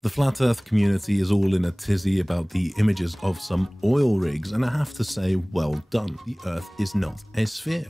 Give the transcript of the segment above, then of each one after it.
The flat earth community is all in a tizzy about the images of some oil rigs, and I have to say, well done. The earth is not a sphere.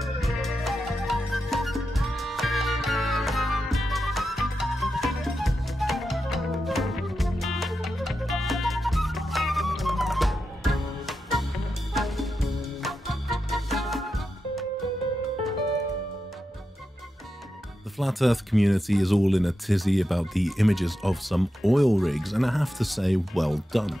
Flat earth community is all in a tizzy about the images of some oil rigs, and I have to say, well done.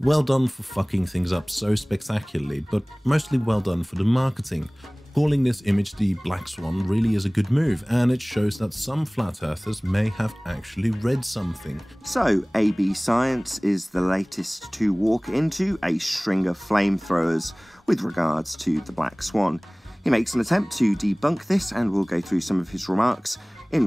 Well done for fucking things up so spectacularly, but mostly well done for the marketing. Calling this image the Black Swan really is a good move, and it shows that some flat earthers may have actually read something. So, AB Science is the latest to walk into a string of flamethrowers with regards to the Black Swan. He makes an attempt to debunk this, and we'll go through some of his remarks in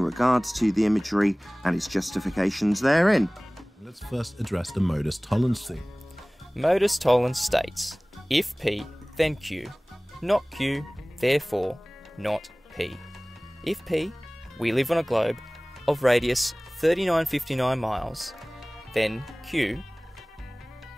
regards to the imagery and its justifications therein. Let's first address the modus tollens thing. Modus tollens states, if P, then Q, not Q, therefore not P. If P, we live on a globe of radius 3959 miles, then Q,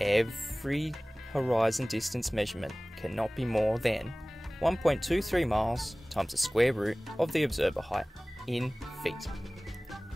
every horizon distance measurement cannot be more than 1.23 miles times the square root of the observer height in feet.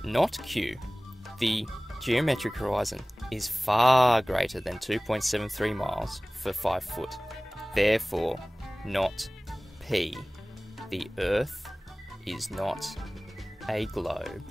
Not Q, the geometric horizon is far greater than 2.73 miles for 5 foot. Therefore, not P. The Earth is not a globe.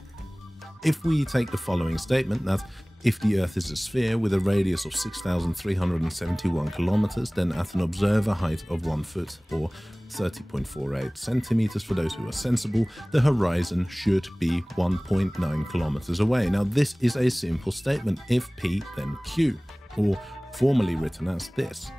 If we take the following statement that if the Earth is a sphere with a radius of 6,371 kilometers, then at an observer height of 1 foot or 30.48 centimeters for those who are sensible, the horizon should be 1.9 kilometers away. Now, this is a simple statement if P, then Q, or formally written as this.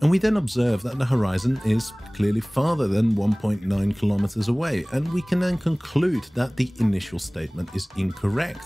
And we then observe that the horizon is clearly farther than 1.9 kilometers away, and we can then conclude that the initial statement is incorrect.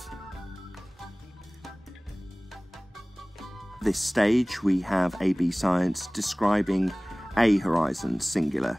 This stage, we have AB Science describing a horizon singular,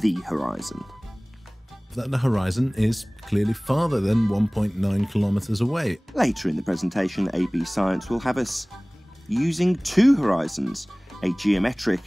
the horizon. That the horizon is clearly farther than 1.9 kilometers away. Later in the presentation, AB Science will have us using two horizons, a geometric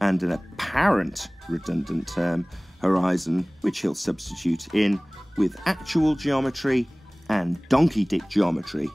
and an apparent redundant term, horizon, which he'll substitute in with actual geometry and donkey dick geometry.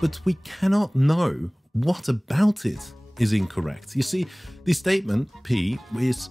But we cannot know what about it is incorrect. You see, the statement P is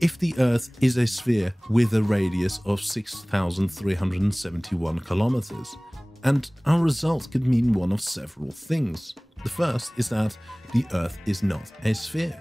if the Earth is a sphere with a radius of 6,371 kilometers. And our result could mean one of several things. The first is that the Earth is not a sphere.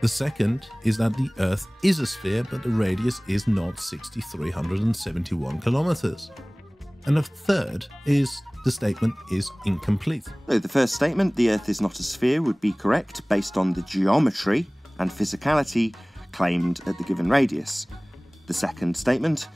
The second is that the Earth is a sphere, but the radius is not 6,371 kilometers. And the third is the statement is incomplete. So the first statement, the Earth is not a sphere, would be correct based on the geometry and physicality claimed at the given radius. The second statement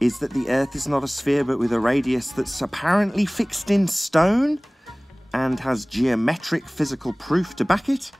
is that the Earth is not a sphere but with a radius that's apparently fixed in stone and has geometric physical proof to back it.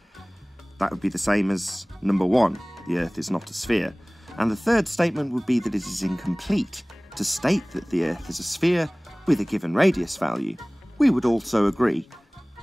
That would be the same as number one, the Earth is not a sphere. And the third statement would be that it is incomplete to state that the Earth is a sphere with a given radius value. We would also agree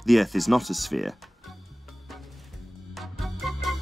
the Earth is not a sphere.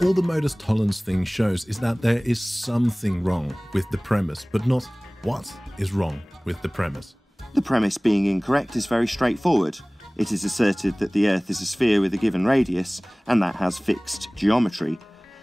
All the modus tollens thing shows is that there is something wrong with the premise, but not what is wrong with the premise. The premise being incorrect is very straightforward. It is asserted that the Earth is a sphere with a given radius, and that has fixed geometry.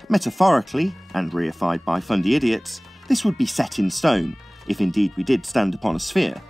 Metaphorically, and reified by fundy idiots, this would be set in stone, if indeed we did stand upon a sphere.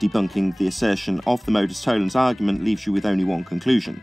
Debunking the assertion of the modus tollens argument leaves you with only one conclusion.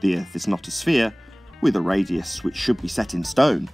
The Earth is not a sphere, with a radius which should be set in stone.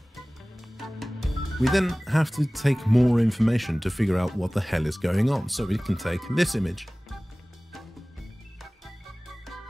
We then have to take more information to figure out what the hell is going on, so we can take this image.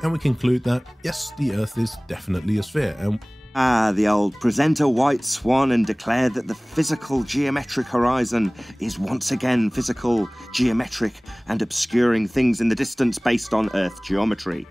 And we conclude that, yes, the Earth is definitely a sphere, and Ah, the old presenter white swan and declare that the physical geometric horizon is once again physical, geometric, and obscuring things in the distance based on Earth geometry.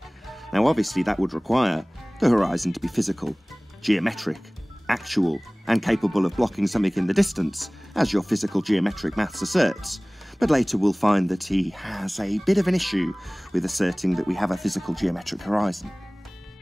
Now, obviously, that would require the horizon to be physical, geometric, actual, and capable of blocking something in the distance, as your physical geometric maths asserts. But later we'll find that he has a bit of an issue with asserting that we have a physical geometric horizon.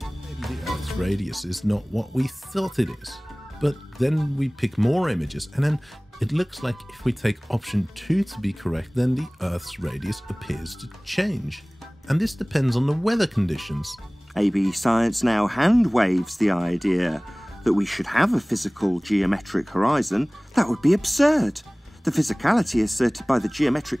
Maybe the Earth's radius is not what we thought it is. But then we pick more images, and then it looks like if we take option 2 to be correct, then the Earth's radius appears to change. And this depends on the weather conditions. AB Science now hand waves the idea that we should have a physical geometric horizon. That would be absurd. The physicality asserted by the geometric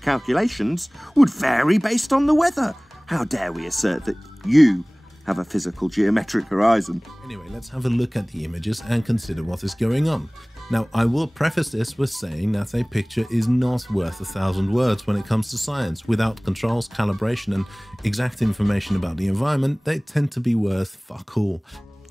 calculations would vary based on the weather. How dare we assert that you have a physical geometric horizon? Anyway, let's have a look at the images and consider what is going on. Now, I will preface this with saying that a picture is not worth a thousand words when it comes to science. Without controls, calibration, and exact information about the environment, they tend to be worth fuck all.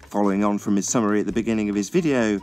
Following on from his summary at the beginning of his video,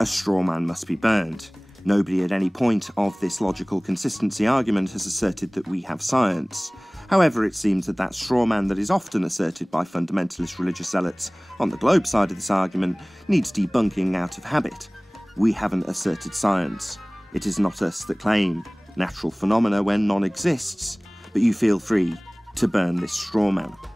a straw man must be burned. Nobody at any point of this logical consistency argument has asserted that we have science. However, it seems that that straw man that is often asserted by fundamentalist religious zealots on the globe side of this argument needs debunking out of habit. We haven't asserted science. It is not us that claim natural phenomena when none exists, but you feel free to burn this straw man.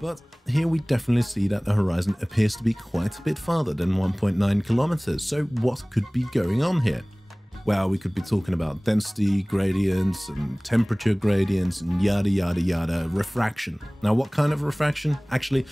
But here we definitely see that the horizon appears to be quite a bit farther than 1.9 kilometers, so what could be going on here? Well, we could be talking about density gradients and temperature gradients and yada yada yada, refraction. Now, what kind of refraction? Actually,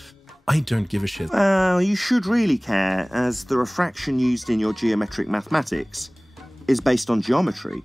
I don't give a shit. Well, you should really care, as the refraction used in your geometric mathematics is based on geometry.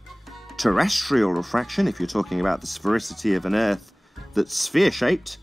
Terrestrial refraction, if you're talking about the sphericity of an Earth that's sphere shaped,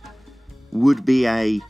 would be a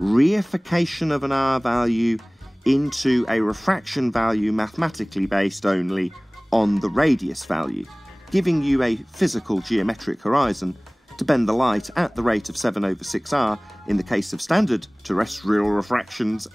reification of an R value into a refraction value mathematically based only on the radius value, giving you a physical geometric horizon to bend the light at the rate of 7 over 6r in the case of standard terrestrial refraction's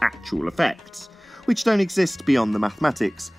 actual effects, which don't exist beyond the mathematics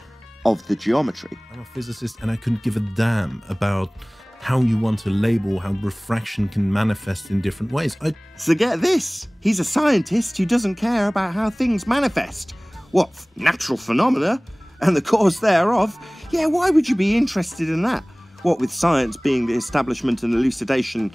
of the geometry. I'm a physicist and I couldn't give a damn about how you want to label how refraction can manifest in different ways. I So get this he's a scientist who doesn't care about how things manifest. What, natural phenomena? And the cause thereof? Yeah, why would you be interested in that? What with science being the establishment and elucidation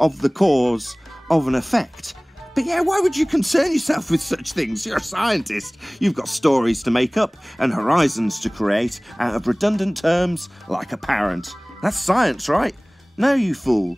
of the cause of an effect. But yeah, why would you concern yourself with such things? You're a scientist. You've got stories to make up and horizons to create out of redundant terms like apparent. That's science, right? No, you fool.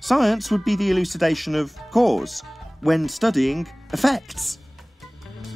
Science would be the elucidation of cause when studying effects.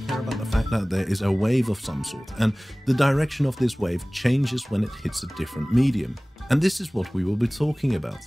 Care about the fact that there is a wave of some sort, and the direction of this wave changes when it hits a different medium. And this is what we will be talking about.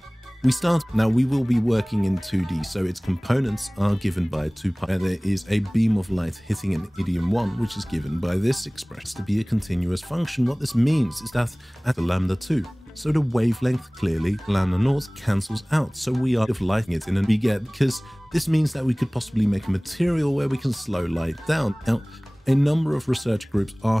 We start now, we will be working in 2D, so its components are given by 2 pi. There is a beam of light hitting an idiom 1, which is given by this expressed to be a continuous function. What this means is that at the lambda 2, so the wavelength clearly lambda naught cancels out. So we are lighting it in and we get because this means that we could possibly make a material where we can slow light down. Now, a number of research groups are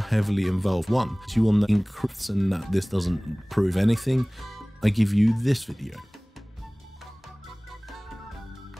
heavily involved. One, you will know encrypts and that this doesn't prove anything. I give you this video.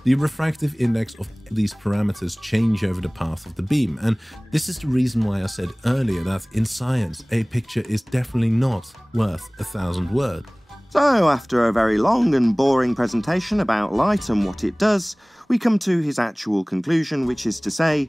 The refractive index of these parameters change over the path of the beam, and this is the reason why I said earlier that in science, a picture is definitely not worth a thousand words. So, after a very long and boring presentation about light and what it does, we come to his actual conclusion, which is to say,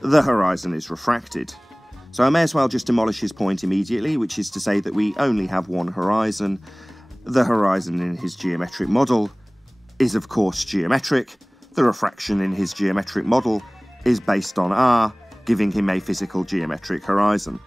the horizon is refracted. So I may as well just demolish his point immediately, which is to say that we only have one horizon. The horizon in his geometric model is, of course, geometric. The refraction in his geometric model is based on R, giving him a physical geometric horizon.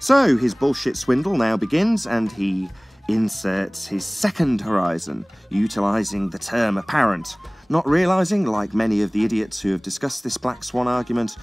So his bullshit swindle now begins, and he inserts his second horizon, utilizing the term apparent, not realizing, like many of the idiots who have discussed this black swan argument,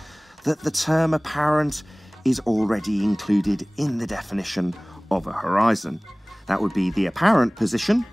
that the term apparent is already included in the definition of a horizon. That would be the apparent position,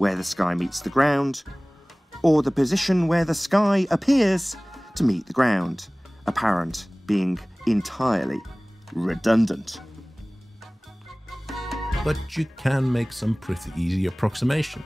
where the sky meets the ground, or the position where the sky appears to meet the ground, apparent being entirely redundant. But you can make some pretty easy approximation.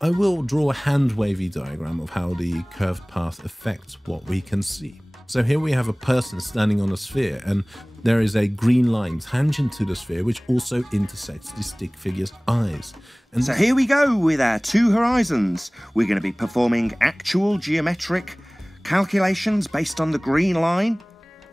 I will draw a hand wavy diagram of how the curved path affects what we can see. So here we have a person standing on a sphere and there is a green line tangent to the sphere which also intersects the stick figure's eyes. And so here we go with our two horizons. We're going to be performing actual geometric calculations based on the green line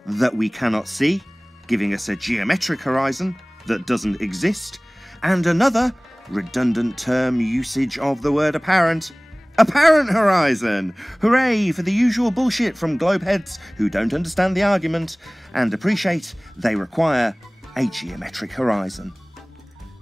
that we cannot see, giving us a geometric horizon that doesn't exist, and another redundant term usage of the word apparent Apparent Horizon! Hooray for the usual bullshit from globeheads who don't understand the argument and appreciate they require a geometric horizon.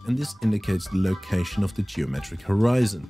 And this indicates the location of the geometric horizon.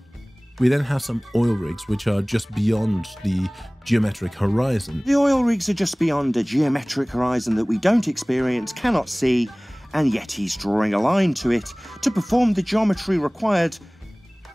We then have some oil rigs which are just beyond the geometric horizon. The oil rigs are just beyond a geometric horizon that we don't experience, cannot see, and yet he's drawing a line to it to perform the geometry required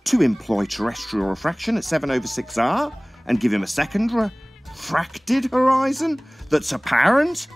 to employ terrestrial refraction at 7 over 6r and give him a second refracted horizon that's apparent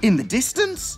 in the distance?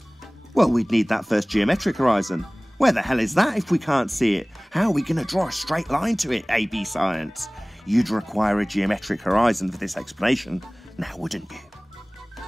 Well, we'd need that first geometric horizon. Where the hell is that if we can't see it? How are we going to draw a straight line to it, AB Science? You'd require a geometric horizon for this explanation, now wouldn't you?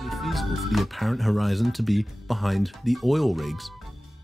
It's feasible for the apparent horizon to be behind the oil rigs.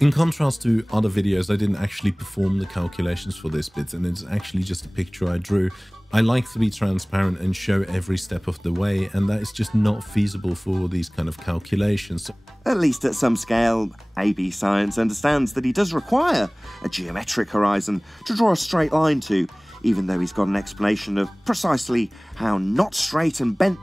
In contrast to other videos, I didn't actually perform the calculations for this bit, and it's actually just a picture I drew. I like to be transparent and show every step of the way, and that is just not feasible for these kind of calculations. At least at some scale, AB Science understands that he does require a geometric horizon to draw a straight line to, even though he's got an explanation of precisely how not straight and bent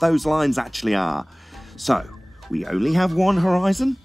those lines actually are. So, we only have one horizon,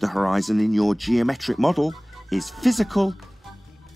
the horizon in your geometric model is physical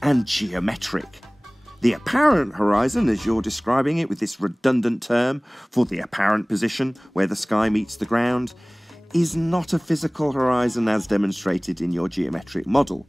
and geometric. The apparent horizon, as you're describing it with this redundant term for the apparent position where the sky meets the ground, is not a physical horizon as demonstrated in your geometric model.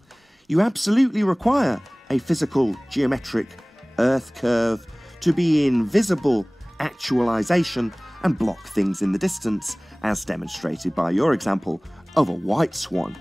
You absolutely require a physical geometric Earth curve to be in visible actualization and block things in the distance, as demonstrated by your example of a white swan.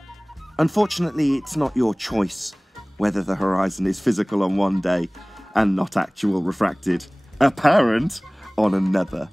Unfortunately, it's not your choice whether the horizon is physical on one day and not actual refracted, apparent on another.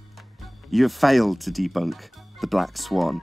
You have failed to debunk the black swan.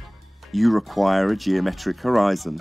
You require a geometric horizon.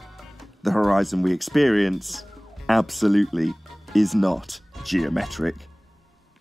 The horizon we experience absolutely is not geometric.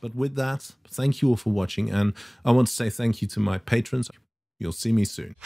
But with that, thank you all for watching, and I want to say thank you to my patrons. You'll see me soon.